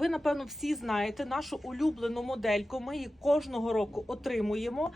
Ви напевно всі знаєте нашу улюблену модельку. Ми її кожного року отримуємо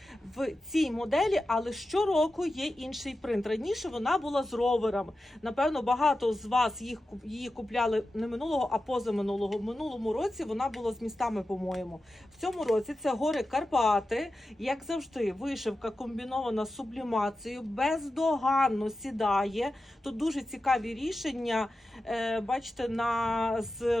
в цій моделі, але щороку є інший принт. Раніше вона була з ровером. Напевно, багато з вас їх її купляли не минулого, а позаминулого. Минулому році вона була з містами, по-моєму. В цьому році це гори Карпати. Як завжди, вишивка комбінована з сублімацією, бездоганно сідає. Тут дуже цікаві рішення. Е, бачите, на з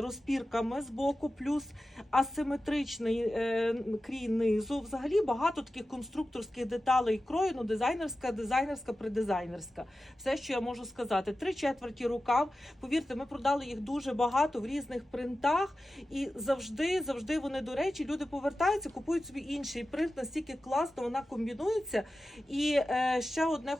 розпірками з боку, плюс асиметричний е, крій низу. Взагалі багато таких конструкторських деталей крою, ну дизайнерська, дизайнерська, придизайнерська. Все, що я можу сказати. Три четверті рукав. Повірте, ми продали їх дуже багато в різних принтах, і завжди, завжди вони до речі, люди повертаються, купують собі інший принт. Настільки класно вона комбінується. І е, ще одне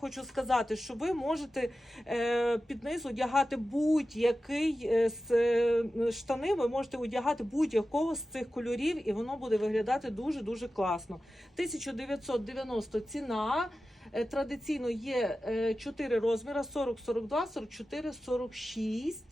хочу сказати, що ви можете е, під низ одягати будь-який е, з е, штани. Ви можете одягати будь-якого з цих кольорів, і воно буде виглядати дуже дуже класно. 1990 ціна. Е, Традиційно є 4 розміри: 40, 42, 44, 46.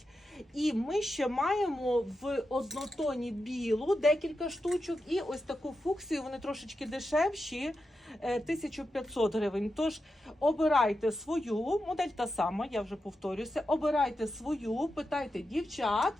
І ми ще маємо в однотоні білу декілька штучок, і ось таку фуксію. Вони трошечки дешевші. е, 1500 гривень. Тож обирайте свою модель та сама, я вже повторюся. Обирайте свою, питайте дівчат,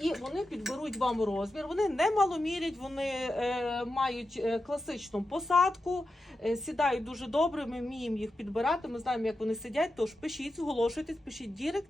і вони підберуть вам розмір. Вони не маломірять, вони е, мають е, класичну посадку, е, сідають дуже добре. Ми вміємо їх підбирати. Ми знаємо, як вони сидять. Тож пишіть, зголошуйтесь, пишіть дірект,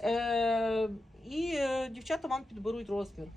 е, і е, дівчата вам підберуть розмір.